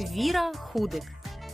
Віра Худик,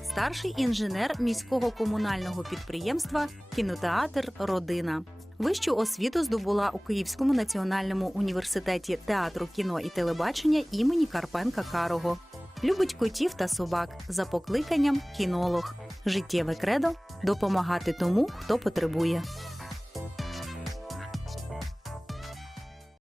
старший інженер міського комунального підприємства Кінотеатр Родина. Вищу освіту здобула у Київському національному університеті театру кіно і телебачення імені Карпенка Карого. Любить котів та собак за покликанням кінолог. Життєве кредо допомагати тому, хто потребує.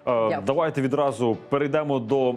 Дякую. Давайте відразу перейдемо до,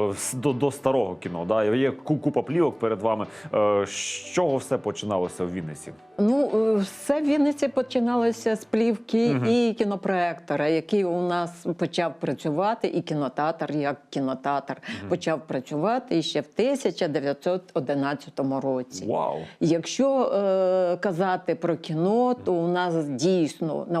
до, до старого кіно. Да? Є ку- купа плівок перед вами. Е, З чого все починалося в Вінниці? Ну, е, все в Вінниці починалося з плівки Мгм. і кінопроектора, який у нас почав працювати, і кінотеатр як кінотеатр почав працювати ще в 1911 році. Вау! Якщо е, казати про кіно, то у нас дійсно на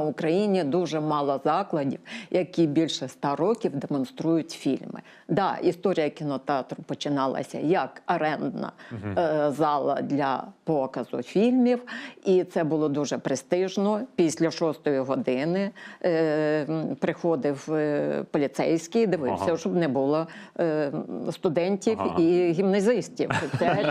Україні дуже мало закладів, які більше ста років демонструють фільми. Да, історія кінотеатру починалася як орендна е, зала для показу фільмів, і це було дуже престижно. Після шостої години е, приходив е, поліцейський, дивився, Ага. щоб не було е, студентів Ага. і гімназистів. Це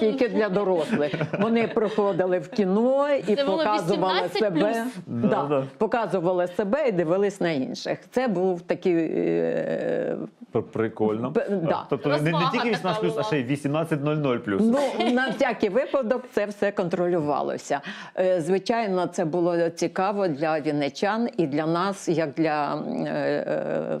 тільки для дорослих. Вони приходили в кіно і Це показували себе. Да, Да, да. Показували себе і дивились на інших. Це був такий. Е, Пр- Прикольно. Б- да. Тобто не, не тільки 18 плюс, а ще й 18.00 плюс. Ну, на всякий випадок це все контролювалося. Е, Звичайно, це було цікаво для вінничан і для нас, як для е,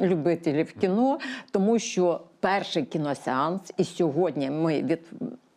е, любителів кіно, тому що перший кіносеанс, і сьогодні ми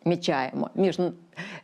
відмічаємо між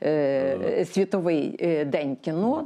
е, світовий е, день кіно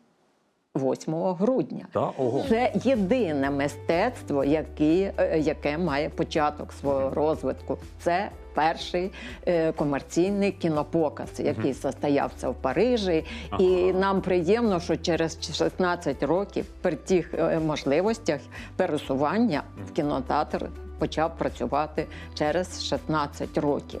28 грудня. Та? Ого. Це єдине мистецтво, яке, е, яке має початок свого розвитку. Це перший е, комерційний кінопоказ, який состоявся в Парижі. І нам приємно, що через 16 років при тих е, можливостях пересування в кінотеатр почав працювати через 16 років.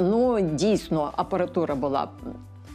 Ну, дійсно, апаратура була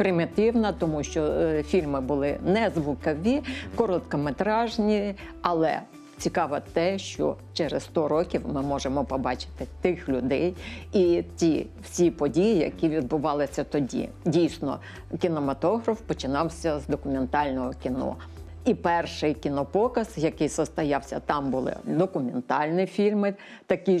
примітивна, тому що е, фільми були не звукові, короткометражні, але цікаво те, що через 100 років ми можемо побачити тих людей і ті всі події, які відбувалися тоді. Дійсно, кінематограф починався з документального кіно. І перший кінопоказ, який состоявся, там були документальні фільми, такі,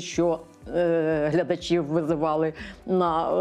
що глядачів визивали на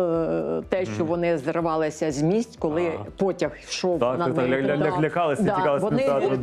е, те, що вони зривалися з місць, коли потяг йшов на так, так, них. лякалися, Да, тікалися вони- кінотеатру.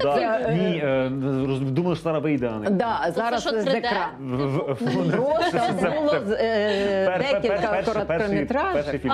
Е, Ні, е, думали, що зараз вийде на них. Да, зараз з 3D? екрану. Просто було е, декілька короткометражів.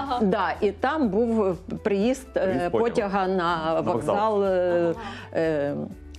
і там був приїзд е, потяга на вокзал.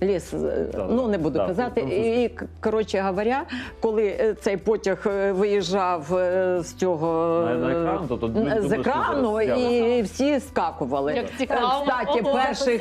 Ліс, е, Да, ну не буду да, казати. І коротше говоря, коли е, цей потяг е, виїжджав з цього На- на екран, то- то з екрану, і всі скакували. Як цікаво. Кстати, Ого. перших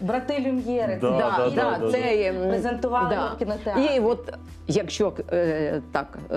брати Люм'єри. Да, Да, да, да, да, це ем, Презентували в кінотеатрі. І от якщо е, так е,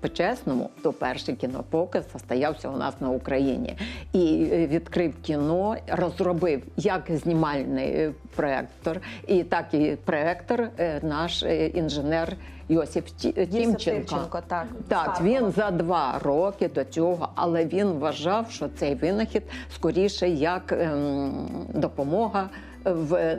по-чесному, то перший кінопоказ состоявся у нас на Україні і відкрив кіно, розробив як знімальний проектор, і так і проектор е, наш е, інженер Йосип Тімченко. Так. Так, він за два роки до цього, але він вважав, що цей винахід скоріше як ем, допомога в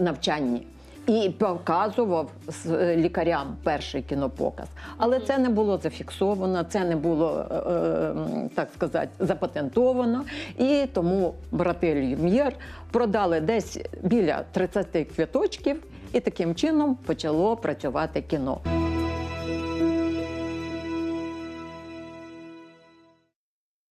навчанні. І показував е, лікарям перший кінопоказ. Але це не було зафіксовано, це не було, е, е, м, так сказати, запатентовано. І тому брати Люм'єр продали десь біля 30 квіточків, і таким чином почало працювати кіно.